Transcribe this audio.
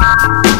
Bye.